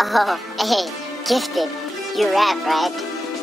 Oh, hey, gifted. You rap, right?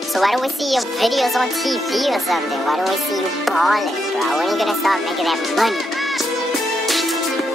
So why don't we see your videos on TV or something? Why don't we see you balling, bro? When are you gonna start making that money?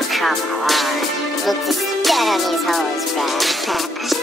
Come on. Look to stud on these hoes, bro.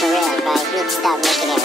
For real, bro. You need to start making it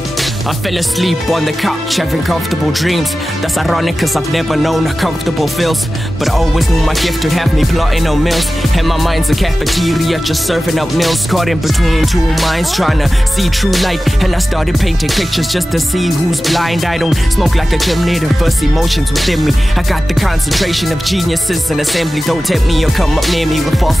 I fell asleep on the couch having comfortable dreams. That's ironic cause I've never known comfortable feels. But I always knew my gift would have me plotting on meals. And my mind's a cafeteria just serving out meals. Caught in between two minds trying to see true light. And I started painting pictures just to see who's blind. I don't smoke like a chimney, diverse emotions within me. I got the concentration of geniuses in assembly. Don't tempt me or come up near me with false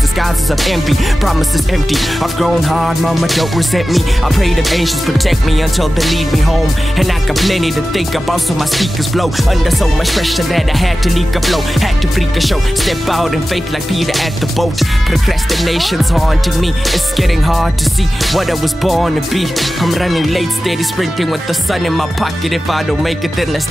disguises of envy. Promises empty. I've grown hard, mama, don't resent me. I pray that angels protect me until they lead me me home. And I got plenty to think about, so my speakers blow. Under so much pressure that I had to leak a flow. Had to freak a show. Step out in faith like Peter at the boat. Procrastination's haunting me. It's getting hard to see what I was born to be. I'm running late, steady sprinting with the sun in my pocket. If I don't make it, then it's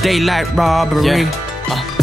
daylight robbery. Yeah. Uh.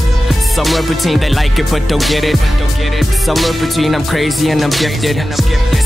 Somewhere between they like it but don't get it. Somewhere between I'm crazy and I'm gifted.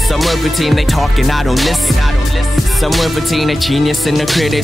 Somewhere between they talk and I don't listen. Somewhere between a genius and a critic.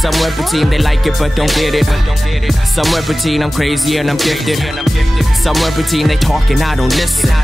Somewhere between they like it but don't get it. Somewhere between I'm crazy and I'm gifted. Somewhere between they talk and I don't listen.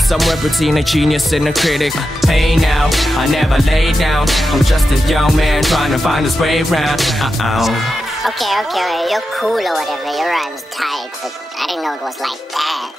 Somewhere between a genius and a critic. Hey now, I never lay down. I'm just a young man trying to find his way around. Uh oh. Okay, okay, you're cool or whatever. Your rhyme's tight, but I didn't know it was like that.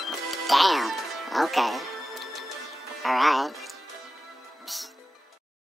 Damn. Okay.